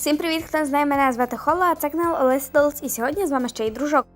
Всім привіт, хто не знає, мене звати Холла, а це канал Олеся Долс, і сьогодні з вами ще й дружок.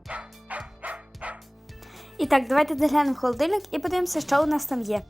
І так, давайте заглянемо в холодильник і подивимося, що у нас там є.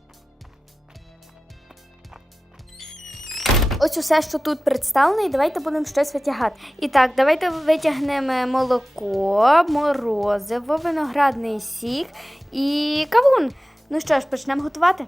Ось усе, що тут представлено, і давайте будемо щось витягати. І так, давайте витягнемо молоко, морозиво, виноградний сік і кавун. Ну що ж, почнемо готувати.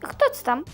Хто це там?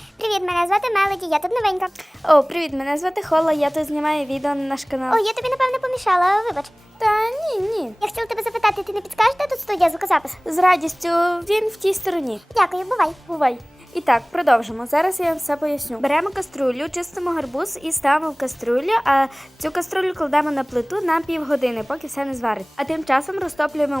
Привіт, мене звати Мелоді, я тут новенька. О, привіт, мене звати Холла, я тут знімаю відео на наш канал. О, я тобі напевно помішала, вибач. Та ні, ні. Я хотіла тебе запитати, ти не підскажеш, де тут студія звукозапис? З радістю він в тій стороні. Дякую, бувай. Бувай. І так, продовжимо. Зараз я все поясню. Беремо каструлю, чистимо гарбуз і ставимо в каструлю, а цю каструлю кладемо на плиту на півгодини, поки все не зварить. А тим часом розтоплюємо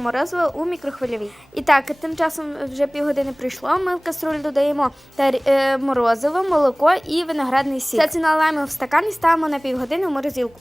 морозиво у мікрохвильовій. І так, тим часом вже півгодини пройшло. Ми в каструлю додаємо тар- е, морозиво, молоко і виноградний сік. Все це наливаємо в стакан і ставимо на півгодини в морозилку.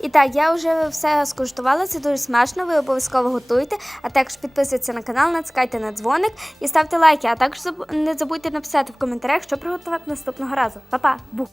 І так, я вже все скуштувала, це дуже смачно, ви обов'язково готуйте. А також підписуйтесь на канал, натискайте на дзвоник і ставте лайки. А також не забудьте написати в коментарях, що приготувати наступного разу. Па-па! Бух!